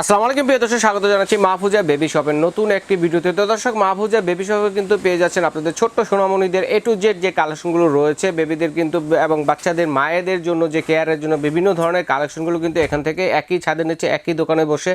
আসসালামু আলাইকুম, প্রিয় দর্শক, স্বাগত জানাচ্ছি মাহফুজা বেবি শপের নতুন একটি ভিডিওতে। তো দর্শক, মাহফুজা বেবি শপে কিন্তু পেয়ে যাচ্ছেন আপনাদের ছোট্ট সোনামণিদের এ টু জেড যে কালেকশনগুলো রয়েছে, বেবিদের কিন্তু এবং বাচ্চাদের, মায়েদের জন্য যে কেয়ারের জন্য বিভিন্ন ধরনের কালেকশনগুলো কিন্তু এখান থেকে একই ছাদের নিচে, একই দোকানে বসে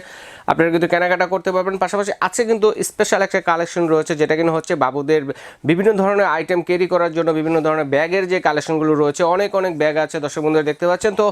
আপনারা কিন্তু কেনাকাটা করতে পারবেন। পাশাপাশি আছে কিন্তু স্পেশাল একটা কালেকশন রয়েছে, যেটা কিন্তু হচ্ছে বাবুদের বিভিন্ন ধরনের আইটেম ক্যারি করার জন্য বিভিন্ন ধরনের ব্যাগের যে কালেকশনগুলো রয়েছে, অনেক অনেক ব্যাগ আছে দর্শক বন্ধুরা দেখতে পাচ্ছেন। তো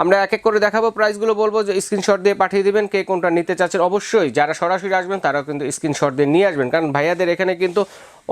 আমরা এক এক করে দেখাবো প্রাইসগুলো বলব, যে স্ক্রিনশট দিয়ে পাঠিয়ে দিবেন, কে কোনটা নিতে চাচ্ছেন, অবশ্যই। যারা সরাসরি আসবেন, তারাও কিন্তু স্ক্রিনশট দিয়ে নিয়ে আসবেন। কারণ ভাইয়াদের এখানে কিন্তু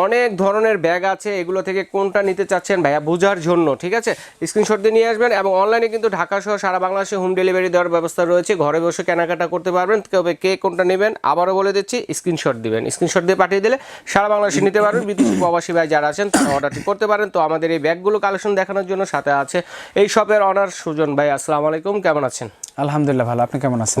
অনেক ধরনের ব্যাগ আছে, এগুলো থেকে কোনটা নিতে চাচ্ছেন ভাইয়া বোঝার জন্য, ঠিক আছে? স্ক্রিনশট দিয়ে নিয়ে আসবেন এবং অনলাইনে কিন্তু ঢাকা সহ সারা বাংলাদেশে হোম ডেলিভারি দেওয়ার ব্যবস্থা রয়েছে। ঘরে বসে কেনাকাটা করতে পারবেন, তবে কে কোনটা নেবেন আবারও বলে দিচ্ছি স্ক্রিনশট দিবেন। স্ক্রিনশট দিয়ে পাঠিয়ে দিলে সারা বাংলাদেশে নিতে পারবেন। বিদেশি প্রবাসী ভাই যারা আছেন, তারা অর্ডারটি করতে পারেন। তো আমাদের এই ব্যাগগুলো কালেকশন দেখানোর জন্য সাথে আছে এই শপের অনার সুজন ভাই, আসসালামু আলাইকুম, কেমন আছেন? আলহামদুলিল্লাহ ভালো। আপনি কেমন আছেন?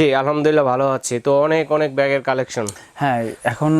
জি আলহামদুলিল্লাহ ভালো আছি। তো অনেক অনেক ব্যাগের কালেকশন হ্যাঁ এখন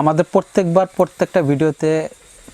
আমাদের প্রত্যেকবার প্রত্যেকটা ভিডিওতে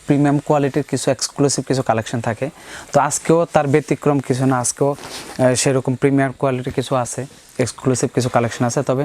প্রিমিয়াম কোয়ালিটির কিছু এক্সক্লুসিভ কিছু কালেকশন থাকে। তো আজকেও তার ব্যতিক্রম কিছু না আজকেও সেরকম প্রিমিয়াম কোয়ালিটির কিছু আছে। এক্সক্লুসিভ কিছু কালেকশন আছে। তবে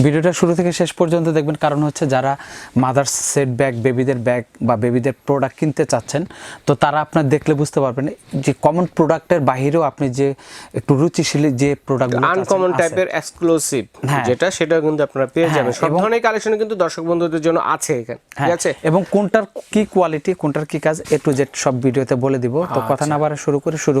ভিডিওটা শুরু থেকে শেষ পর্যন্ত দেখবেন কারণ হচ্ছে যারা মাদার সেট ব্যাগ বেবিদের ব্যাগ বা বেবিদের প্রোডাক্ট কিনতে চাচ্ছেন তো তারা আপনার দেখলে বুঝতে পারবেন যে কমন প্রোডাক্টের বাহিরেও আপনি যে একটু রুচিশীল যে প্রোডাক্টগুলো আনকমন টাইপের এক্সক্লুসিভ হ্যাঁ। যেটা সেটা কিন্তু আপনারা পেয়ে হ্যাঁ, যাবেন সব এবং- ধরনের কালেকশন কিন্তু দর্শক বন্ধুদের জন্য আছে এখানে ঠিক হ্যাঁ, আছে? এবং কোনটার কি কোয়ালিটি কোনটার কি কাজ এ টু জেড সব ভিডিওতে বলে দিব। তো কথা আচ্ছা। না বাড়া শুরু করে। শুরু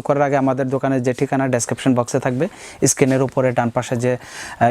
করার আগে আমাদের দোকানের যে ঠিকানা ডেসক্রিপশন বক্সে থাকবে স্ক্রিনের উপরে ডান পাশে যে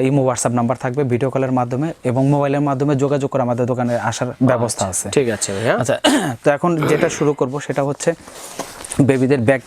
ইমো হোয়াটসঅ্যাপ নাম্বার থাকবে ভিডিও কলের মাধ্যমে এবং মোবাইলের মাধ্যমে যোগাযোগ করে আমাদের দোকানে আসার ব্যবস্থা আছে। ঠিক আছে আচ্ছা তো এখন যেটা শুরু করব সেটা হচ্ছে বেবিদের ব্যাগ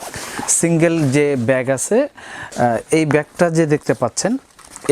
সিঙ্গেল যে ব্যাগ আছে এই ব্যাগটা যে দেখতে পাচ্ছেন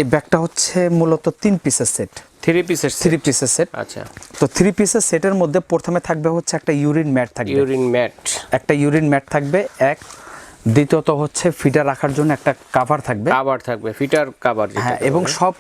এই ব্যাগটা হচ্ছে মূলত তিন পিসের সেট থ্রি পিসের থ্রি পিসের সেট আচ্ছা। তো থ্রি পিসের সেটের মধ্যে প্রথমে থাকবে হচ্ছে একটা ইউরিন ম্যাট থাকবে। ইউরিন ম্যাট একটা ইউরিন ম্যাট থাকবে এক দ্বিতীয়ত হচ্ছে ফিডার রাখার জন্য একটা কাভার থাকবে। কাভার থাকবে ফিটার কাভার হ্যাঁ এবং সব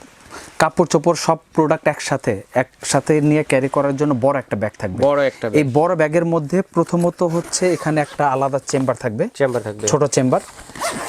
কাপড় চোপড় সব প্রোডাক্ট একসাথে একসাথে নিয়ে ক্যারি করার জন্য বড় একটা ব্যাগ থাকবে। বড় একটা এই বড় ব্যাগের মধ্যে প্রথমত হচ্ছে এখানে একটা আলাদা চেম্বার থাকবে। চেম্বার থাকবে। ছোট চেম্বার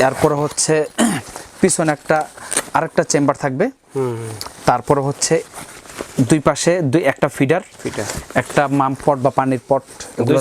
এরপরে হচ্ছে পিছনে একটা আরেকটা চেম্বার থাকবে। তারপরে হচ্ছে দুই পাশে দুই একটা ফিডার ফিটার একটা মাম পট বা পানির পট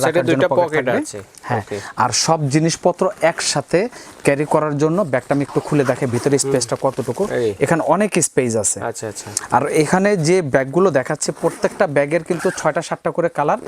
রাখার জন্য দুইটা pocket আছে। হ্যাঁ আর সব জিনিসপত্র একসাথে ক্যারি করার জন্য ব্যাগটা আমি একটু খুলে দেখে ভিতরে স্পেসটা কতটুকু। এখানে অনেক স্পেস আছে। আচ্ছা আচ্ছা। আর এখানে যে ব্যাগগুলো দেখাচ্ছে প্রত্যেকটা ব্যাগের কিন্তু ছয়টা সাতটা করে কালার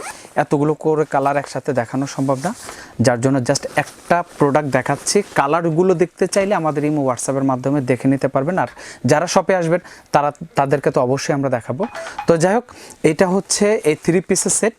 এতগুলো করে কালার একসাথে দেখানো সম্ভব না। যার জন্য জাস্ট একটা প্রোডাক্ট দেখাচ্ছি। কালারগুলো দেখতে চাইলে আমাদের ইমো হোয়াটসঅ্যাপের মাধ্যমে দেখে নিতে পারবেন। আর যারা শপে আসবেন তারা তাদেরকে তো অবশ্যই আমরা দেখাবো। তো যাই হোক এটা হচ্ছে এই থ্রি পিসের সেট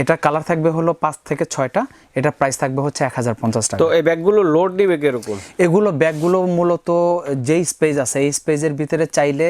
এটা কালার থাকবে হলো পাঁচ থেকে ছয়টা। এটা প্রাইস থাকবে হচ্ছে এক হাজার পঞ্চাশ টাকা। তো এই ব্যাগগুলো লোড দিবে কীরকম? এগুলো ব্যাগগুলো মূলত যেই স্পেস আছে এই স্পেসের ভিতরে চাইলে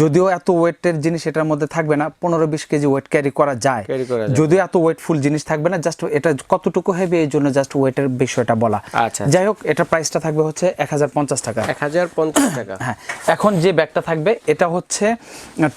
যদিও এত ওয়েটের জিনিস এটার মধ্যে থাকবে না পনেরো বিশ কেজি ওয়েট ক্যারি করা যায়। Carry করা যায়। যদিও এত ওয়েটফুল জিনিস থাকবে না জাস্ট এটা কতটুকু হবে এই জন্য জাস্ট ওয়েটের বিষয়টা বলা। আচ্ছা। যাই হোক এটা প্রাইসটা থাকবে হচ্ছে এক হাজার পঞ্চাশ টাকা। এক হাজার পঞ্চাশ টাকা। হ্যাঁ এখন যে ব্যাগটা থাকবে এটা হচ্ছে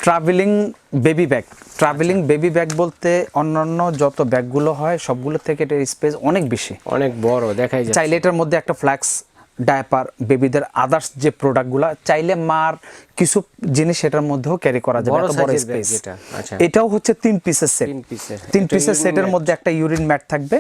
travelling baby bag travelling baby bag বলতে অন্যান্য যত ব্যাগগুলো হয় সবগুলো থেকে এটার স্পেস অনেক বেশি। অনেক বড় দেখাই যায় চাইলে এটার মধ্যে একটা ফ্ল্যাক্স ডায়াপার বেবিদের আদার্স যে প্রোডাক্টগুলো চাইলে মার কিছু জিনিস এটার মধ্যেও ক্যারি করা যাবে এত বড় স্পেস আচ্ছা। এটাও হচ্ছে তিন পিসের সেট। তিন পিসের সেটের মধ্যে একটা ইউরিন ম্যাট থাকবে।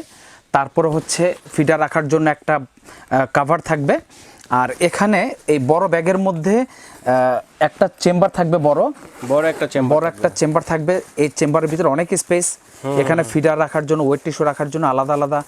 তারপরে হচ্ছে ফিডার রাখার জন্য একটা কাভার থাকবে। আর এখানে এই বড় ব্যাগের মধ্যে একটা চেম্বার থাকবে বড়। বড় একটা চেম্বার বড় একটা চেম্বার থাকবে। এই চেম্বারের ভিতরে অনেক স্পেস এখানে ফিডার রাখার জন্য ওয়েট টিস্যু রাখার জন্য আলাদা আলাদা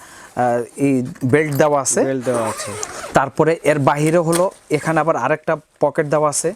এই বেল্ট দেওয়া আছে। বেল্ট দেওয়া আছে। তারপরে এর বাইরে হলো এখানে আবার আরেকটা পকেট দেওয়া আছে।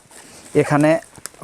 এখানে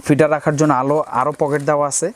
ফিডার রাখার জন্য আলো আরও পকেট দেওয়া আছে।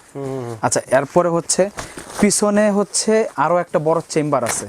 আচ্ছা এরপরে হচ্ছে পিছনে হচ্ছে আরও একটা বড় চেম্বার আছে।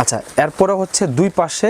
আচ্ছা এরপরে হচ্ছে দুই পাশে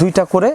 দুইটা করে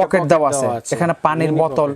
পকেট দেওয়া আছে। এখানে পানির বোতল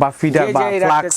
বা ফিডার বা ফ্লাক্স।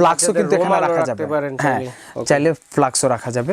ফ্লাক্সও কিন্তু এখানে রাখা যাবে। হ্যাঁ চাইলে। ফ্লাক্সও রাখা যাবে।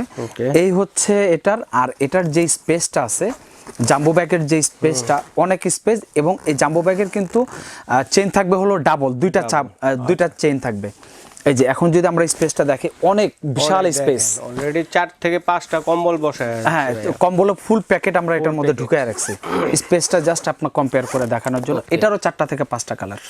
এই হচ্ছে এটার আর এটার যে স্পেসটা আছে জাম্বো ব্যাগের যে স্পেসটা অনেক স্পেস এবং এই জাম্বো ব্যাগের কিন্তু চেন থাকবে হলো ডাবল দুইটা চাপ দুইটা চেন থাকবে। এই যে এখন যদি আমরা স্পেসটা দেখি অনেক বিশাল স্পেস অলরেডি চার থেকে পাঁচটা কম্বল বসে হ্যাঁ কম্বল ফুল প্যাকেট আমরা এটার মধ্যে ঢুকে রাখছি। স্পেসটা জাস্ট আপনার কম্পেয়ার করে দেখানোর জন্য। এটারও চারটা থেকে পাঁচটা কালার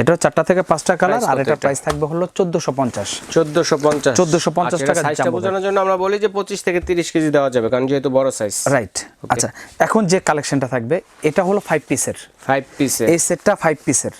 এটারও চারটা থেকে পাঁচটা কালার আর এটার প্রাইস থাকবে হলো চোদ্দোশো পঞ্চাশ। 1450 1450 আচ্ছা, টাকা সাইজটা বোঝানোর জন্য আমরা বলি যে 25 থেকে 30 কেজি দেওয়া যাবে কারণ যেহেতু বড় সাইজ রাইট আচ্ছা এখন যে কালেকশনটা থাকবে এটা হলো ফাইভ পিসের 5 পিসে এই সেটটা ফাইভ পিসের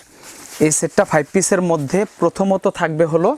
এই সেটটা ফাইভ পিসের মধ্যে প্রথমত থাকবে হলো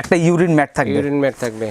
একটা ইউরিন ম্যাট থাকবে। ইউরিন ম্যাট থাকবে।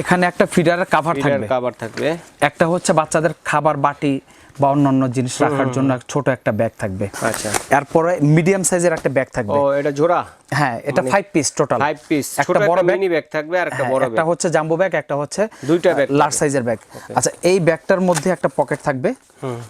এখানে একটা ফিডারের কাভার ফিডার থাকবে। কভার থাকবে। একটা হচ্ছে বাচ্চাদের খাবার বাটি বা অন্যান্য জিনিস রাখার জন্য ছোট একটা ব্যাগ থাকবে। আচ্ছা। এরপরে মিডিয়াম সাইজের একটা ব্যাগ থাকবে। ও এটা জোড়া? হ্যাঁ এটা ফাইভ পিস টোটাল 5 পিস একটা বড় ব্যাগ মিনি ব্যাগ থাকবে আর একটা হ্যাঁ, বড় একটা হচ্ছে জাম্বো ব্যাগ একটা হচ্ছে দুইটা bag লার্জ সাইজের ব্যাগ আচ্ছা এই ব্যাগটার মধ্যে একটা পকেট থাকবে। হুম।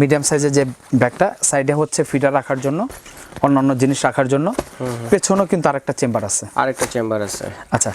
মিডিয়াম সাইজের যে ব্যাগটা সাইডে হচ্ছে ফিডার রাখার জন্য। অন্যান্য জিনিস রাখার জন্য। পেছনেও কিন্তু আরেকটা চেম্বার আছে। আরেকটা চেম্বার আছে। আচ্ছা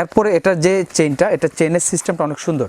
এরপরে এটা যে চেনটা এটা চেনের সিস্টেমটা অনেক সুন্দর।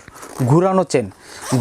ঘুরানো চেন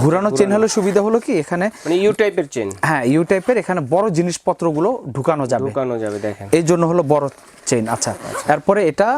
ঘুরানো চেন হলে সুবিধা হলো কি? এখানে মানে ইউ টাইপের চেন হ্যাঁ ইউ টাইপের এখানে বড় জিনিসপত্রগুলো ঢুকানো যাবে। ঢুকানো যাবে দেখেন। এই জন্য হলো বড় চেইন আচ্ছা এরপরে এটা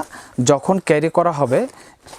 যখন ক্যারি করা হবে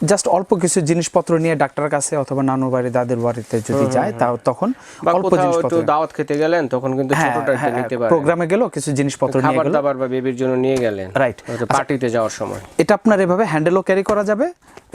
জাস্ট অল্প কিছু জিনিসপত্র নিয়ে ডাক্তারের কাছে অথবা নানুর বাড়ি দাদির বাড়িতে যদি যায় তাও তখন অল্প জিনিসপত্র দাওয়াত খেতে গেলেন তখন কিন্তু হ্যাঁ ছোটটা হ্যাঁ নিতে পারেন। প্রোগ্রামে গেলেও কিছু জিনিসপত্র নিয়ে গেল খাবার দাবার বা বেবির জন্য নিয়ে গেলেন। Right. আচ্ছা। পার্টিতে যাওয়ার সময়। এটা আপনার এভাবে হ্যান্ডেলও ক্যারি করা যাবে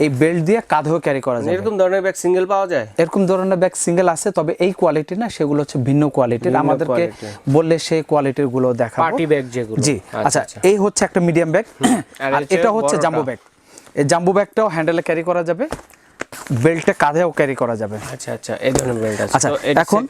এই বেল্ট দিয়ে কাঁধেও ক্যারি করা যাবে। এরকম ধরনের ব্যাগ সিঙ্গেল পাওয়া যায়? এরকম ধরনের ব্যাগ সিঙ্গেল আছে তবে এই কোয়ালিটি না সেগুলো হচ্ছে ভিন্ন কোয়ালিটির আমাদেরকে বললে সেই কোয়ালিটিরগুলো দেখাবো। পার্টি ব্যাগ যেগুলো। জি আচ্ছা এই হচ্ছে একটা মিডিয়াম ব্যাগ আর এটা হচ্ছে। জাম্বো ব্যাগ এই জাম্বু ব্যাগটাও হ্যান্ডেলে ক্যারি করা যাবে বেল্টটা কাঁধেও ক্যারি করা যাবে। আচ্ছা আচ্ছা এই ধরনের বেল্ট আছে। আচ্ছা, এটা এখন-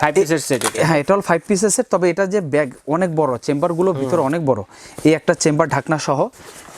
ফাইভ পিসের সেট হ্যাঁ এটা হল ফাইভ পিসেসের তবে এটা যে ব্যাগ অনেক বড় চেম্বারগুলো ভিতরে অনেক বড় এই একটা চেম্বার ঢাকনা সহ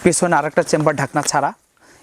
পেছনে আরেকটা চেম্বার ঢাকনা ছাড়া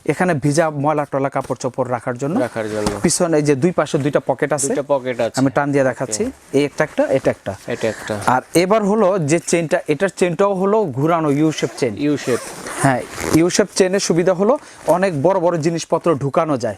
এখানে ভিজা ময়লা টলা কাপড় চোপড় রাখার জন্য। রাখার জন্য। পিছনে যে দুই পাশে দুইটা পকেট আছে দুটো পকেট আছে। আমি টান দিয়ে দেখাচ্ছি। এই একটা একটা এটা একটা। এটা একটা। আর এবার হলো যে চেনটা এটার চেনটাও হলো ঘুরানো U shape chain. U shape হ্যাঁ ইউ শেপ চেনের সুবিধা হলো অনেক বড় বড় জিনিসপত্র ঢুকানো যায়।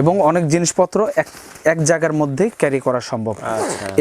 এবং অনেক জিনিসপত্র এক এক জায়গার মধ্যে ক্যারি করা সম্ভব।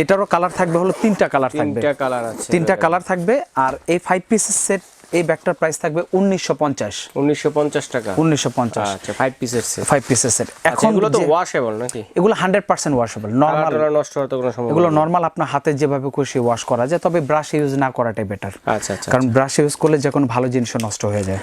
এটারও কালার থাকবে হলো তিনটা কালার থাকবে। তিনটা কালার আছে তিনটা কালার থাকবে আর এই ফাইভ পিসের সেট এই ব্যাগটার প্রাইস থাকবে উনিশশো পঞ্চাশ। উনিশশো পঞ্চাশ টাকা। উনিশশো পঞ্চাশ। আচ্ছা ফাইভ পিসের সেট ফাইভ পিসের সেট এখন এগুলো তো ওয়াশেবল নাকি? এগুলো হান্ড্রেড পার্সেন্ট ওয়াশেবল নর্মাল নষ্ট হওয়ার তো কোনো এগুলো নর্মাল আপনার হাতে যেভাবে খুশি ওয়াশ করা যায় তবে ব্রাশ ইউজ না করাটাই বেটার আচ্ছা আচ্ছা কারণ ব্রাশ ইউজ করলে যে কোনো ভালো জিনিসও নষ্ট হয়ে যায়।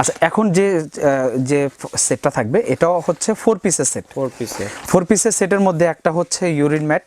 আচ্ছা এখন যে যে সেটটা থাকবে এটাও হচ্ছে ফোর পিসের সেট ফোর পিসে ফোর পিসের সেটের মধ্যে একটা হচ্ছে ইউরিন ম্যাট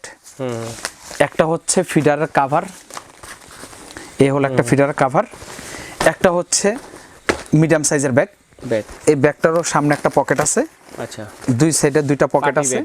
একটা হচ্ছে ফিডারের কাভার এ হলো একটা ফিডারের কাভার একটা হচ্ছে মিডিয়াম সাইজের ব্যাগ। ব্যাগ। এই ব্যাগটারও সামনে একটা পকেট আছে। আচ্ছা। দুই সাইডে দুইটা পকেট আছে।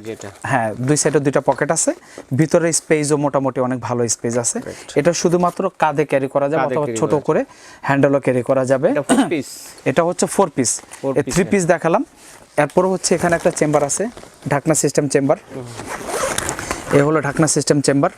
হ্যাঁ দুই সাইডে দুইটা পকেট আছে। ভিতরে স্পেসও মোটামুটি অনেক ভালো স্পেস আছে। এটা শুধুমাত্র কাঁধে ক্যারি করা যাবে অথবা ছোট করে হ্যান্ডেলও ক্যারি করা যাবে। এটা ফোর পিস এটা হচ্ছে ফোর পিস থ্রি পিস দেখালাম। এরপরে হচ্ছে এখানে একটা চেম্বার আছে ঢাকনা সিস্টেম চেম্বার এ হলো ঢাকনা সিস্টেম চেম্বার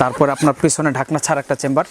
তারপর আপনার পিছনে ঢাকনা ছাড়া একটা চেম্বার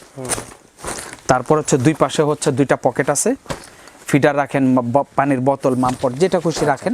তারপর হচ্ছে দুই পাশে হচ্ছে দুইটা পকেট আছে। ফিডার রাখেন পানির বোতল মামপট যেটা খুশি রাখেন।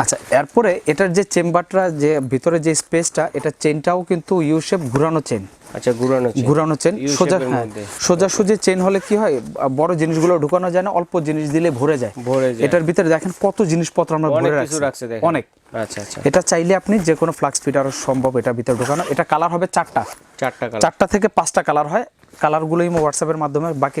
আচ্ছা এরপরে এটার যে চেম্বারটা যে ভিতরে যে স্পেসটা এটা চেনটাও কিন্তু ইউ শেপ ঘুরানো চেন আচ্ছা ঘুরানো ঘুরানো চেন সোজা হ্যাঁ মধ্যে। সোজাসুজি চেন হলে কি হয়? বড় জিনিসগুলো ঢুকানো যায় না অল্প জিনিস দিলে ভরে যায়। ভরে যায়। এটার ভিতরে দেখেন কত জিনিসপত্র আমরা ভরে রাখছি। অনেক। আচ্ছা আচ্ছা। এটা চাইলে আপনি যে কোনো ফ্লাক্স ফিটারও সম্ভব এটার ভিতরে ঢুকানো। এটা কালার হবে চারটা। চারটা কালার চারটা থেকে পাঁচটা কালার হয়। কালারগুলোই হোয়াটসঅ্যাপের মাধ্যমে বাকি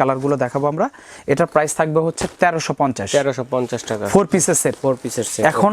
কালারগুলো দেখাবো আমরা। এটার প্রাইস থাকবে হচ্ছে তেরোশো পঞ্চাশ। তেরোশো পঞ্চাশ টাকা। ফোর পিসের সেট ফোর পিসের সেট এখন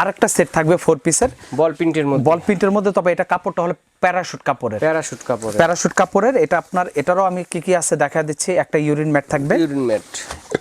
আরেকটা সেট থাকবে ফোর পিসের বল প্রিন্টের মধ্যে। বল প্রিন্টের মধ্যে তবে এটা কাপড়টা হলো প্যারাশুট কাপড়ের। প্যারাশুট কাপড় প্যারাশুট কাপড়ের এটা আপনার এটারও আমি কি কি আছে দেখা দিচ্ছি একটা ইউরিন ম্যাট থাকবে। ইউরিন ম্যাট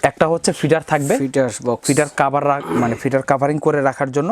একটা হচ্ছে ফিডার থাকবে। ফিটার্স বক্স ফিডার কাভার মানে ফিডার কাভারিং করে রাখার জন্য।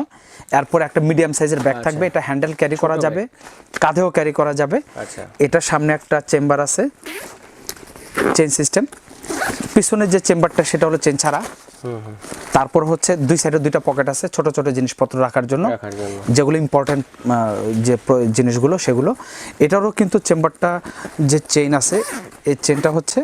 এরপর একটা মিডিয়াম সাইজের ব্যাগ থাকবে এটা হ্যান্ডেল ক্যারি করা যাবে কাঁধেও ক্যারি করা যাবে। আচ্ছা। এটা সামনে একটা চেম্বার আছে চেন সিস্টেম পিছনের যে চেম্বারটা সেটা হলো চেন ছাড়া। তারপর হচ্ছে দুই সাইডে দুইটা পকেট আছে ছোট ছোট জিনিসপত্র রাখার জন্য। যেগুলো ইম্পর্টেন্ট যে জিনিসগুলো সেগুলো। এটারও কিন্তু চেম্বারটা যে চেইন আছে এই চেনটা হচ্ছে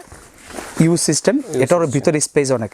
ইউ সিস্টেম এটার ভিতরে স্পেস অনেক।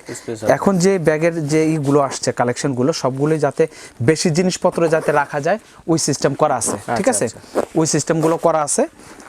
এখন যে ব্যাগের যে ইগুলো আসছে কালেকশনগুলো সবগুলোই যাতে বেশি জিনিসপত্র যাতে রাখা যায় ওই সিস্টেম করা আছে। ঠিক আচ্ছা, আছে ওই সিস্টেমগুলো করা আছে।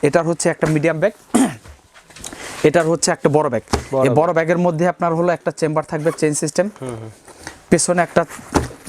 এটার হচ্ছে একটা মিডিয়াম ব্যাগ এটার হচ্ছে একটা বড় ব্যাগ এই বড় ব্যাগের মধ্যে আপনার হলো একটা চেম্বার থাকবে চেন সিস্টেম পেছনে একটা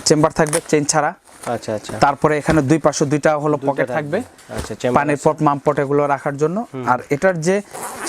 চেম্বার থাকবে চেন ছাড়া। আচ্ছা আচ্ছা। তারপরে এখানে দুই পাশে দুইটা হলো পকেট থাকবে। আচ্ছা পানির পট মাম পট এগুলো রাখার জন্য। আর এটার যে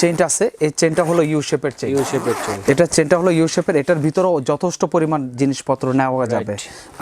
চেইনটা আছে এই চেইনটা হলো ইউ শেপের চেইন ইউ শেপের চেন এটা চেনটা হলো ইউ শেপের এটার ভিতরেও যথেষ্ট পরিমাণ জিনিসপত্র নেওয়া যাবে।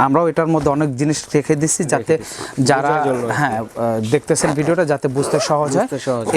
আমরাও এটার মধ্যে অনেক জিনিস রেখে দিচ্ছি যাতে যারা হ্যাঁ দেখতেছেন ভিডিওটা যাতে বুঝতে সহজ হয়।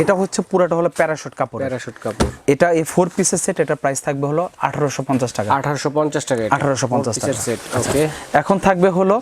এটা হচ্ছে পুরোটা হলো প্যারাশুট কাপড় প্যারাশুট কাপড়। এটা এই ফোর পিসের সেট এটা প্রাইস থাকবে হলো আঠারোশো পঞ্চাশ টাকা। আঠারোশো পঞ্চাশ টাকা। 1850 টাকা। সেট ওকে এখন থাকবে হলো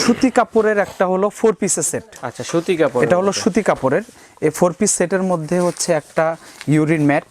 সুতি কাপড়ের একটা হলো ফোর পিসের সেট আচ্ছা সুতি কাপড় এটা হলো সুতি কাপড়ের। এই ফোর পিস সেটের মধ্যে হচ্ছে একটা ইউরিন ম্যাট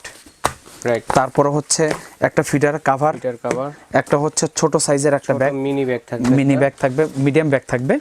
তারপরে হচ্ছে একটা ফিডার কাভার এটার কভার একটা হচ্ছে ছোট সাইজের একটা ব্যাগ মিনি ব্যাগ থাকবে মিনি ব্যাগ থাকবে মিডিয়াম ব্যাগ থাকবে।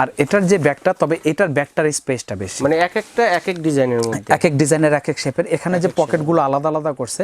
আর এটার যে ব্যাগটা তবে এটার ব্যাগটার স্পেসটা বেশি। মানে এক একটা এক এক ডিজাইনের মধ্যে। এক এক ডিজাইনের এক এক শেপের এখানে যে পকেটগুলো আলাদা আলাদা করছে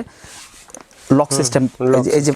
লক সিস্টেম এই যে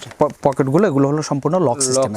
পকেটগুলো এগুলো হলো সম্পূর্ণ লক সিস্টেম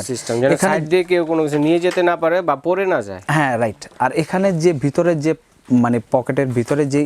এখানে সাইড দিয়ে কেউ কোনো কিছু নিয়ে যেতে না পারে বা পরে না যায়। হ্যাঁ রাইট আর এখানে যে ভিতরে যে মানে পকেটের ভিতরে যে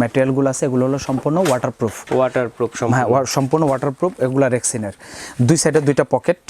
ম্যাটেরিয়ালগুলো আছে এগুলো হলো সম্পূর্ণ ওয়াটারপ্রুফ ওয়াটারপ্রুফ হ্যাঁ সম্পূর্ণ ওয়াটারপ্রুফ এগুলো রেক্সিনের দুই সাইডে দুইটা পকেট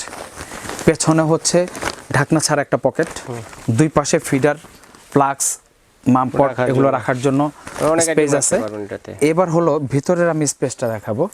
পেছনে হচ্ছে ঢাকনা ছাড়া একটা পকেট দুই পাশে ফিডার প্লাগস মামপট এগুলো রাখার জন্য স্পেস আছে। এবার হলো ভিতরের আমি স্পেসটা দেখাবো।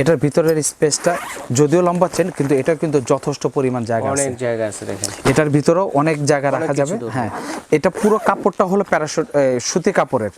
এটার ভিতরের স্পেসটা যদিও লম্বা চেন কিন্তু এটা কিন্তু যথেষ্ট পরিমাণ জায়গা আছে। অনেক জায়গা আছে দেখেন। এটার ভিতরেও অনেক জায়গা রাখা যাবে। হ্যাঁ এটা পুরো কাপড়টা হলো প্যারাশুট সুতি কাপড়ের।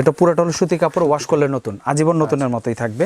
এটা পুরোটা হলো সুতি কাপড় ওয়াশ করলে নতুন আজীবন নতুনের মতোই থাকবে।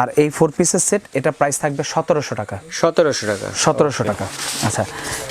আর এই ফোর পিসের সেট এটা প্রাইস থাকবে সতেরোশো টাকা। সতেরোশো টাকা। সতেরোশো টাকা। আচ্ছা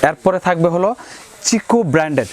এরপরে থাকবে হলো চিকু ব্র্যান্ডের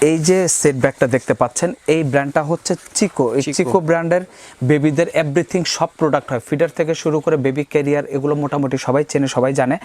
এই যে সেট ব্যাগটা দেখতে পাচ্ছেন এই ব্র্যান্ডটা হচ্ছে চিকো এই চিকো ব্র্যান্ডের বেবিদের এভরিথিং সব প্রোডাক্ট হয়। ফিডার থেকে শুরু করে বেবি ক্যারিয়ার এগুলো মোটামুটি সবাই চেনে সবাই জানে।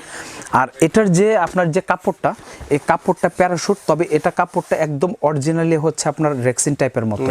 আর এটার যে আপনার যে কাপড়টা এই কাপড়টা প্যারাশুট তবে এটা কাপড়টা একদম অরিজিনালি হচ্ছে আপনার রেক্সিন টাইপের মতো।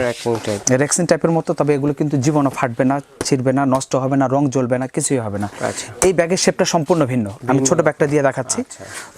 রেক্সিন টাইপের মতো তবে এগুলো কিন্তু জীবনও ফাটবে না ছিড়বে না নষ্ট হবে না রং জ্বলবে না কিছুই হবে না। আচ্ছা। এই ব্যাগের শেপটা সম্পূর্ণ ভিন্ন। আমি ছোট ব্যাগটা দিয়ে দেখাচ্ছি।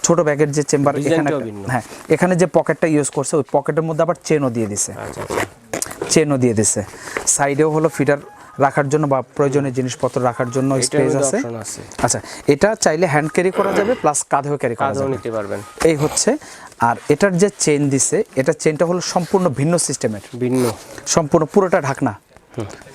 ছোট ব্যাগের যে চেম্বার এখানে। হ্যাঁ এখানে যে পকেটটা ইউজ করছে ওই পকেটের মধ্যে আবার চেনও দিয়ে দিছে। আচ্ছা আচ্ছা। চেনও দিয়ে দিছে। সাইডেও হলো ফিটার রাখার জন্য বা প্রয়োজনীয় জিনিসপত্র রাখার জন্য স্পেস আছে। আচ্ছা এটা চাইলে হ্যান্ড ক্যারি করা যাবে প্লাস কাঁধেও ক্যারি করা যাবে। নিতে পারবেন। এই হচ্ছে। আর এটার যে চেন দিছে এটা চেনটা হলো সম্পূর্ণ ভিন্ন সিস্টেমের ভিন্ন। সম্পূর্ণ পুরোটা ঢাকনা।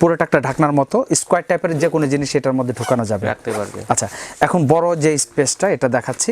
পুরোটা একটা ঢাকনার মতো স্কোয়ার টাইপের যে কোনো জিনিস এটার মধ্যে ঢোকানো যাবে। রাখতে পারবে। আচ্ছা এখন বড় যে স্পেসটা এটা দেখাচ্ছি।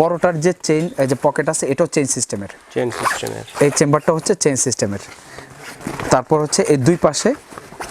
বড়টার যে চেইন যে পকেট আছে এটাও চেইন সিস্টেমের চেন সিস্টেমের এই চেম্বারটা হচ্ছে চেইন সিস্টেমের তারপর হচ্ছে এই দুই পাশে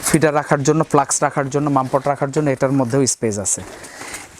ফিডার রাখার জন্য ফ্লাক্স রাখার জন্য মামপট রাখার জন্য এটার মধ্যেও স্পেস আছে।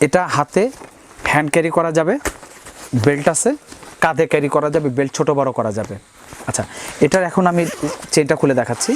এটা হাতে হ্যান্ড ক্যারি করা যাবে বেল্ট আছে কাঁধে ক্যারি করা যাবে বেল্ট ছোট বড় করা যাবে। আচ্ছা এটার এখন আমি চেনটা খুলে দেখাচ্ছি।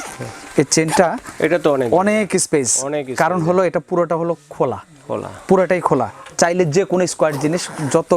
এই চেনটা এটা তো অনেক অনেক স্পেস অনেক কারণ হলো এটা পুরোটা হলো খোলা খোলা। পুরোটাই খোলা। চাইলে যে কোনো স্কোয়ার জিনিস যত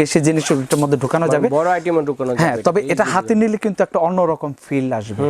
বেশি জিনিস মধ্যে ঢোকানো যাবে। বড় আইটেমও ঢুকানো হ্যাঁ তবে এটা হাতে নিলে কিন্তু একটা অন্যরকম ফিল আসবে।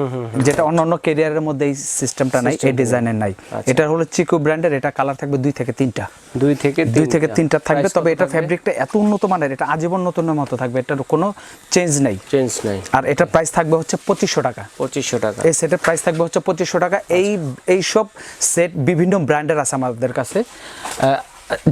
যেটা অন্য অন্য ক্যারিয়ারের মধ্যে এই সিস্টেমটা নাই এই ডিজাইনের নাই। আচ্ছা। এটা হলো চিকো ব্র্যান্ডের এটা কালার থাকবে দুই থেকে তিনটা। দুই থেকে দুই থেকে তিনটা থাকবে তবে এটা? ফ্যাব্রিকটা এত উন্নত মানের এটা আজীবন নতুনের মতো থাকবে এটার কোনো চেঞ্জ নেই। চেঞ্জ নাই। আর এটার প্রাইস থাকবে হচ্ছে পঁচিশশো টাকা। পঁচিশশো টাকা। এই সেটের প্রাইস থাকবে হচ্ছে পঁচিশশো টাকা। এই এই সব সেট বিভিন্ন ব্র্যান্ডের আছে আমাদের কাছে।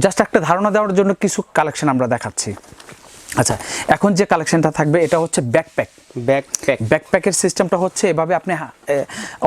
জাস্ট একটা ধারণা দেওয়ার জন্য কিছু কালেকশন আমরা দেখাচ্ছি। আচ্ছা এখন যে কালেকশনটা থাকবে এটা হচ্ছে ব্যাকপ্যাক ব্যাকপ্যাক ব্যাকপ্যাকের সিস্টেমটা হচ্ছে এভাবে আপনি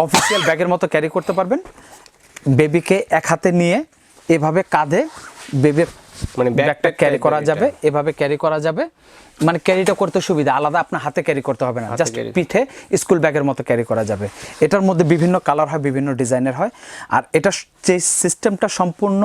অফিসিয়াল ব্যাগের মতো ক্যারি করতে পারবেন। বেবিকে এক হাতে নিয়ে এভাবে কাঁধে বেবি মানে ব্যাগটা ক্যারি করা যাবে এভাবে ক্যারি করা যাবে। মানে ক্যারিটা করতে সুবিধা আলাদা আপনার হাতে ক্যারি করতে হবে না জাস্ট পিঠে স্কুল ব্যাগের মতো ক্যারি করা যাবে। এটার মধ্যে বিভিন্ন কালার হয় বিভিন্ন ডিজাইনের হয় আর এটা যে সিস্টেমটা সম্পূর্ণ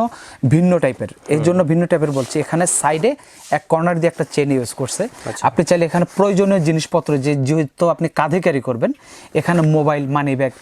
ভিন্ন টাইপের এই জন্য ভিন্ন টাইপের বলছি। এখানে সাইডে এক কর্নার দিয়ে একটা চেন ইউজ করছে। আচ্ছা। আপনি চাইলে এখানে প্রয়োজনীয় জিনিসপত্র যে যেহেতু আপনি কাঁধে ক্যারি করবেন এখানে মোবাইল মানি ব্যাগ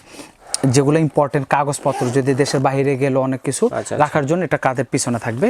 যেগুলো ইম্পর্টেন্ট কাগজপত্র যদি দেশের বাইরে গেলে অনেক কিছু আচ্ছা, রাখার জন্য এটা কাঁধের পিছনে থাকবে।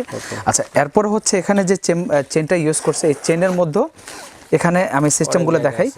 আচ্ছা এরপরে হচ্ছে এখানে যে চেনটা ইউজ করছে এই চেনের মধ্যে এখানে আমি সিস্টেমগুলো দেখাই।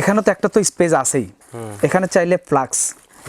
এখানে তো একটা তো স্পেস আছেই। এখানে চাইলে ফ্লাক্স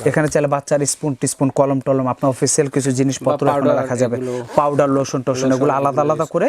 এখানে চাইলে বাচ্চার স্পুন টিস্পুন কলম টলম আপনার অফিসিয়াল কিছু জিনিসপত্র এখানে রাখা যাবে। পাউডার লোশন টোশন এগুলো আলাদা আলাদা করে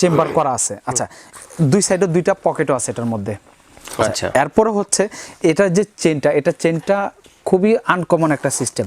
চেম্বার করা আছে। আচ্ছা দুই সাইডে দুইটা পকেটও আছে এটার মধ্যে। আচ্ছা। এরপরে হচ্ছে এটা যে চেনটা এটা চেনটা খুবই আনকমন একটা সিস্টেম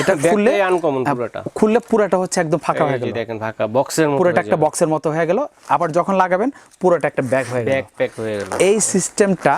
এটা খুললে আনকমন পুরোটা। খুললে পুরোটা হচ্ছে একদম ফাঁকা হয়ে এই গেল। দেখেন ফাঁকা বক্সের মতো পুরোটা একটা বক্সের মতো হয়ে গেল। আবার যখন লাগাবেন পুরোটা একটা ব্যাগ হয়ে গেল। ব্যাক প্যাক হয়ে গেল। এই সিস্টেমটা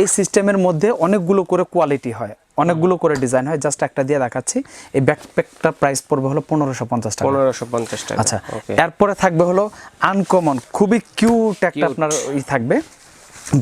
এই সিস্টেমের মধ্যে অনেকগুলো করে কোয়ালিটি হয়। অনেকগুলো করে ডিজাইন হয়। জাস্ট একটা দিয়ে দেখাচ্ছি। এই ব্যাকপ্যাকটার প্রাইস পড়বে হলো পনেরোশো পঞ্চাশ টাকা। পনেরোশো পঞ্চাশ টাকা। আচ্ছা এরপরে থাকবে হলো আনকমন খুবই কিউট একটা আপনার ই থাকবে।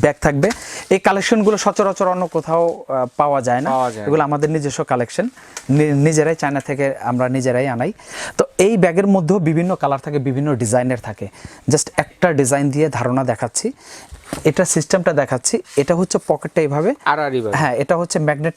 ব্যাগ থাকবে। এই কালেকশনগুলো সচরাচর অন্য কোথাও পাওয়া যায় না। এগুলো আমাদের নিজস্ব কালেকশন। নিজেরাই চায়না থেকে আমরা নিজেরাই আনাই। তো এই ব্যাগের মধ্যেও বিভিন্ন কালার থাকে বিভিন্ন ডিজাইনের থাকে। জাস্ট একটা ডিজাইন দিয়ে ধারণা দেখাচ্ছি। এটা সিস্টেমটা দেখাচ্ছি। এটা হচ্ছে পকেটটা এইভাবে। আর আর হ্যাঁ এটা হচ্ছে ম্যাগনেট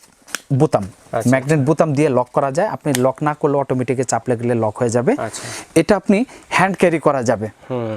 বোতাম আচ্ছা। ম্যাগনেট বোতাম দিয়ে লক করা যায়। আপনি লক না করলে অটোমেটিকে চাপলে গেলে লক হয়ে যাবে। আচ্ছা। এটা আপনি হ্যান্ড ক্যারি করা যাবে। হুম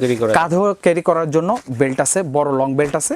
ক্যারি করে ক্যারি করার জন্য বেল্ট আছে বড় লং বেল্ট আছে।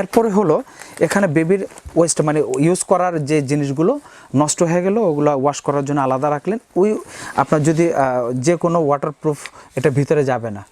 এরপরে হলো এখানে বেবির ওয়েস্ট মানে ইউজ করার যে জিনিসগুলো নষ্ট হয়ে গেল ওগুলো ওয়াশ করার জন্য আলাদা রাখলেন। ওই আপনার যদি যে কোনো ওয়াটারপ্রুফ এটা ভিতরে যাবে না।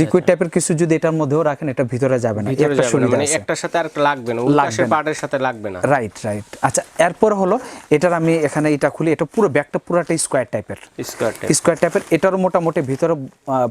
লিকুইড টাইপের কিছু যদি এটার মধ্যেও রাখেন এটা ভিতরে যাবে না। একটা সুবিধা মানে একটার সাথে আর লাগবে না উল্টাশের পার্টের সাথে লাগবে না। রাইট রাইট আচ্ছা এরপর হলো এটার আমি এখানে এটা খুলি এটা পুরো ব্যাগটা পুরোটা স্কোয়ার টাইপের স্কোয়ারটা স্কোয়ার টাইপের এটারও মোটামুটি ভিতরে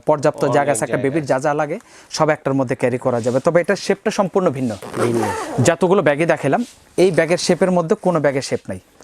পর্যাপ্ত জায়গা আছে একটা বেবির যা যা লাগে সব একটার মধ্যে ক্যারি করা যাবে। তবে এটার শেপটা সম্পূর্ণ ভিন্ন। যতগুলো ব্যাগে দেখালাম এই ব্যাগের শেপের মধ্যে কোনো ব্যাগের শেপ নাই। আচ্ছা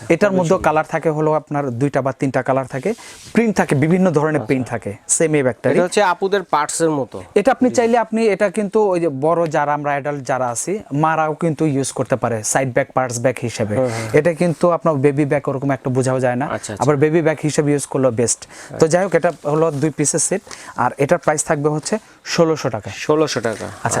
এটার মধ্যে কালার থাকে হলো আপনার দুইটা বা তিনটা কালার থাকে প্রিন্ট থাকে বিভিন্ন ধরনের প্রিন্ট থাকে সেম এই ব্যাগটারই এটা হচ্ছে আপুদের পার্টসের মতো। এটা আপনি চাইলে আপনি এটা কিন্তু ওই যে বড় যারা আমরা অ্যাডাল্ট যারা আছি মারাও কিন্তু ইউজ করতে পারে সাইড ব্যাগ পার্টস ব্যাগ হিসেবে। এটা কিন্তু আপনার বেবি ব্যাগ ওরকম একটা বোঝাও যায় না। আচ্ছা, আচ্ছা। আবার বেবি ব্যাগ হিসেবে ইউজ করলে বেস্ট তো যাই হোক এটা হলো দুই পিসের সেট আর এটার প্রাইস থাকবে হচ্ছে ষোলোশো টাকা। ষোলোশো টাকা। আচ্ছা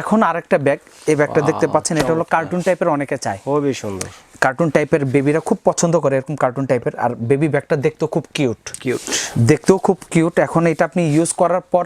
এখন আরেকটা ব্যাগ এই ব্যাগটা দেখতে পাচ্ছেন এটা হলো কার্টুন টাইপের অনেকে চায়। খুবই সুন্দর। কার্টুন টাইপের বেবিরা খুব পছন্দ করে এরকম কার্টুন টাইপের আর বেবি ব্যাগটা দেখতেও খুব কিউট কিউট দেখতেও খুব কিউট এখন এটা আপনি ইউজ করার পর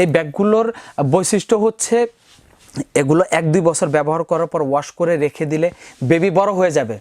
এই ব্যাগগুলোর বৈশিষ্ট্য হচ্ছে এগুলো এক দুই বছর ব্যবহার করার পর ওয়াশ করে রেখে দিলে বেবি বড় হয়ে যাবে।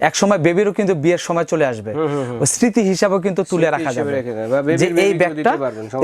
এক সময় বেবিরও কিন্তু বিয়ের সময় চলে আসবে। স্মৃতি হিসাবেও কিন্তু তুলে রাখা যাবে। যে এই ব্যাগটা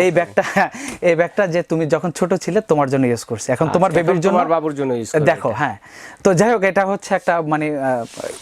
এই ব্যাগটা এই ব্যাগটা যে তুমি যখন ছোট ছিলে তোমার জন্য ইউজ করছি। এখন তোমার আচ্ছা, বেবির জন্য তোমার বাবুর জন্য করবে দেখো হ্যাঁ। তো যাই হোক এটা হচ্ছে একটা মানে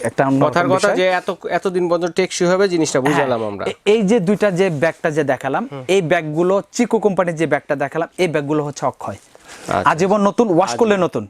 একটা কথার কথা যে এত এতদিন পর্যন্ত টেকসই হবে জিনিসটা বুঝালাম হ্যাঁ, আমরা এই যে দুইটা যে ব্যাগটা যে দেখালাম এই ব্যাগগুলো চিকো কোম্পানির যে ব্যাগটা দেখালাম এই ব্যাগগুলো হচ্ছে অক্ষয়। আচ্ছা। আজীবন নতুন ওয়াশ করলে নতুন।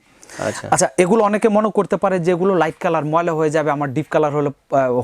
আচ্ছা। আচ্ছা এগুলো অনেকে মনে করতে পারে যে এগুলো লাইট কালার ময়লা হয়ে যাবে আমার ডিপ কালার হলো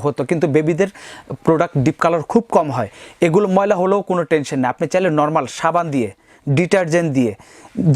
হতো। কিন্তু বেবিদের প্রোডাক্ট ডিপ কালার খুব কম হয়। এগুলো ময়লা হলেও কোনো টেনশন নেই। আপনি চাইলে নর্মাল সাবান দিয়ে ডিটারজেন্ট দিয়ে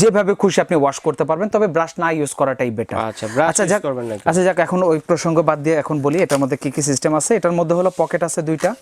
যেভাবে খুশি আপনি ওয়াশ করতে পারবেন। তবে ব্রাশ না ইউজ করাটাই বেটার আচ্ছা, brush যাক আচ্ছা যাক এখন ওই প্রসঙ্গ বাদ দিয়ে এখন বলি এটার মধ্যে কি কি সিস্টেম আছে? এটার মধ্যে হলো পকেট আছে দুইটা।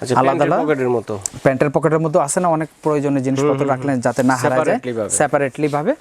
আচ্ছা আলাদা? পকেটের মতো। প্যান্টের পকেটের মধ্যে আছে না অনেক প্রয়োজনীয় জিনিসপত্র রাখলেন যাতে না হারা যায়। সেপারেটলি ভাবে।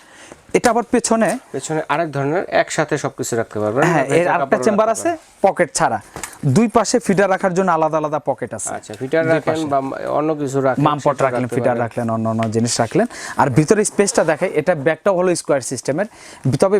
এটা আবার পেছনে? পেছনে আরেক ধরনের একসাথে সবকিছু রাখতে পারবেন। হ্যাঁ এর আরেকটা চেম্বার আছে পকেট ছাড়া। দুই পাশে ফিডার রাখার জন্য আলাদা আলাদা পকেট আছে। আচ্ছা ফিটার রাখেন বা অন্য কিছু রাখেন মামপট রাখলেন ফিডার রাখলেন অন্য অন্য জিনিস রাখলেন। আর ভিতরে স্পেসটা দেখে এটা ব্যাগটা হলো স্কোয়ার সিস্টেমের। তবে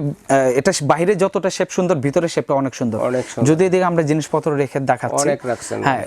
এটা বাইরে যতটা শেপ সুন্দর ভিতরে শেপটা অনেক সুন্দর। অনেক সুন্দর। যদি এদিকে আমরা জিনিসপত্র রেখে দেখাচ্ছি অনেক রাখছেন। হ্যাঁ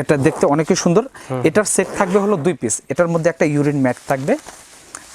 এটা দেখতে অনেকই সুন্দর। এটার সেট থাকবে হলো দুই পিস। এটার মধ্যে একটা ইউরিন ম্যাট থাকবে।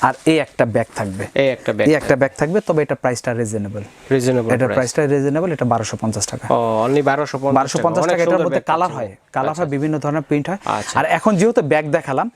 আর এই একটা ব্যাগ থাকবে। এই একটা ব্যাগ এই একটা ব্যাগ থাকবে তবে এটা প্রাইসটা রিজনেবল রিজনেবল এটা প্রাইসটা রিজনেবল এটা বারোশো পঞ্চাশ টাকা। ও অনলি 1250 বারোশো পঞ্চাশ টাকা এটার মধ্যে কালার হয়। কালার হয় বিভিন্ন ধরনের প্রিন্ট হয়। আচ্ছা। আর এখন যেহেতু ব্যাগ দেখালাম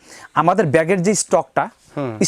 আমাদের ব্যাগের যে স্টকটা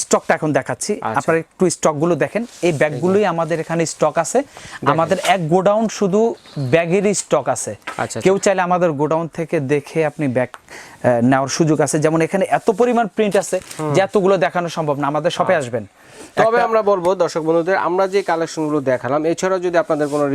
স্টকটা এখন দেখাচ্ছি। আচ্ছা। আপনারা একটু স্টকগুলো দেখেন। এই ব্যাগগুলোই আমাদের এখানে স্টক আছে। আমাদের এক গোডাউন শুধু ব্যাগেরই স্টক আছে। আচ্ছা। কেউ চাইলে আমাদের গোডাউন থেকে দেখে আপনি ব্যাগ নেওয়ার সুযোগ আছে। যেমন এখানে এত পরিমাণ প্রিন্ট আছে যে এতগুলো দেখানো সম্ভব না। আমাদের শপে আচ্ছা। আসবেন। তবে আমরা বলব দর্শক বন্ধুদের আমরা যে কালেকশনগুলো দেখালাম এছাড়াও যদি আপনাদের কোনো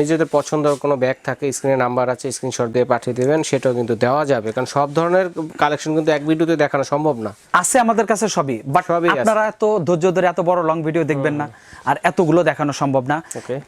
নিজেদের পছন্দের কোনো ব্যাগ থাকে স্ক্রিনে নাম্বার আছে স্ক্রিনশট দিয়ে পাঠিয়ে দেবেন সেটাও কিন্তু দেওয়া যাবে। কারণ সব ধরনের কালেকশন কিন্তু এক ভিডিওতে দেখানো সম্ভব না। আছে আমাদের কাছে সবই বাট। আপনারা এত ধৈর্য ধরে এত বড় লং ভিডিও দেখবেন না আর এতগুলো দেখানো সম্ভব না।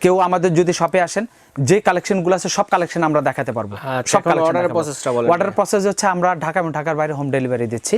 কেউ আমাদের যদি শপে আসেন যে কালেকশনগুলো আছে সব কালেকশন আমরা দেখাতে পারব। আচ্ছা, সব order বলেন। অর্ডার প্রসেস হচ্ছে আমরা ঢাকা এবং ঢাকার বাইরে হোম ডেলিভারি দিচ্ছি।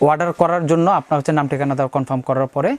অর্ডার করার জন্য আপনার হচ্ছে নাম ঠিকানা দেওয়া কনফার্ম করার পরে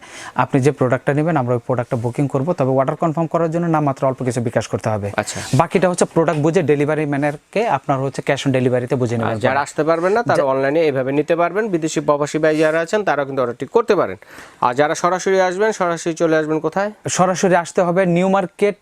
আপনি যে প্রোডাক্টটা নেবেন আমরা ওই প্রোডাক্টটা বুকিং করব। তবে অর্ডার কনফার্ম করার জন্য নাম মাত্র অল্প কিছু বিকাশ করতে হবে। আচ্ছা। বাকিটা হচ্ছে প্রোডাক্ট বুঝে ডেলিভারি ম্যানারকে আপনার হচ্ছে ক্যাশ অন ডেলিভারিতে বুঝে নেবেন। যারা আসতে পারবেন না তারা অনলাইনে এইভাবে নিতে পারবেন। বিদেশি প্রবাসী ভাই যারা আছেন তারা কিন্তু অর্ডারটি করতে পারেন। আর যারা সরাসরি আসবেন সরাসরি চলে আসবেন কোথায়? সরাসরি আসতে হবে নিউ মার্কেট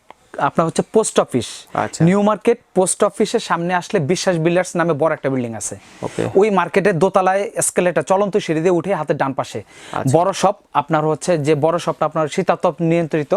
আপনার হচ্ছে পোস্ট অফিস। আচ্ছা। নিউ মার্কেট পোস্ট অফিসের সামনে আসলে বিশ্বাস বিল্ডার্স নামে বড় একটা বিল্ডিং আছে। ওই মার্কেটের দোতলায় এসকেলেটার চলন্ত সিঁড়ি দিয়ে উঠে হাতের ডান পাশে। আচ্ছা। বড় শপ আপনার হচ্ছে যে বড় শপটা আপনার শীতাতপ নিয়ন্ত্রিত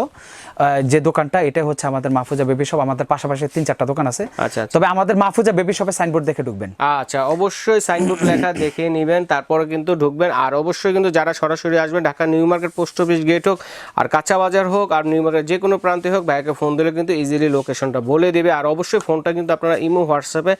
যে দোকানটা এটা হচ্ছে আমাদের মাহফুজা বেবি শপ আমাদের পাশাপাশি তিন চারটা দোকান আছে। আচ্ছা, আচ্ছা। তবে আমাদের মাহফুজা বেবি শপে সাইনবোর্ড দেখে ঢুকবেন। আচ্ছা অবশ্যই সাইনবোর্ড লেখা দেখে নেবেন তারপরে কিন্তু ঢুকবেন। আর অবশ্যই কিন্তু যারা সরাসরি আসবেন Dhaka New Market post office gate হোক আর কাঁচা বাজার হোক আর নিউ মার্কেট যে কোনো প্রান্তে হোক ভাইকে ফোন দিলে কিন্তু ইজিলি লোকেশনটা বলে দেবে। আর অবশ্যই ফোনটা কিন্তু আপনারা ইমো হোয়াটসঅ্যাপে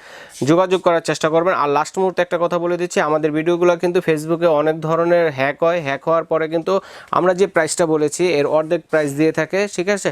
যোগাযোগ করার চেষ্টা করবেন। আর লাস্ট মুহূর্তে একটা কথা বলে দিচ্ছি আমাদের ভিডিওগুলো কিন্তু ফেসবুকে অনেক ধরনের হ্যাক হয়। হ্যাক হওয়ার পরে কিন্তু আমরা যে প্রাইসটা বলেছি এর অর্ধেক প্রাইস দিয়ে থাকে ঠিক আছে?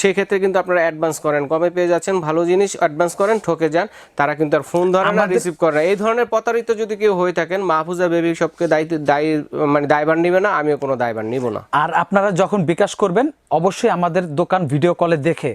সেক্ষেত্রে কিন্তু আপনারা অ্যাডভান্স করেন। কমে পেয়ে যাচ্ছেন ভালো জিনিস অ্যাডভান্স করেন ঠকে যান। তারা কিন্তু আর ফোন ধরে না রিসিভ করে না। এই ধরনের প্রতারিত যদি কেউ হয়ে থাকেন মাহফুজা বেবি সবকে দায়িত্ব দায়ী মানে দায়ভার নিবে না আমিও কোনো দায়ভার নিব না। আর আপনারা যখন বিকাশ করবেন অবশ্যই আমাদের দোকান ভিডিও কলে দেখে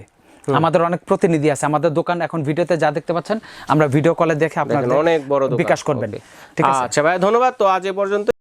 আমাদের অনেক প্রতিনিধি আছে। আমাদের দোকান এখন ভিডিওতে যা দেখতে পাচ্ছেন আমরা ভিডিও কলে দেখে আপনাদের অনেক বড় বিকাশ করবেন। ঠিক আছে? আচ্ছা ভাই ধন্যবাদ। তো আজ এ পর্যন্ত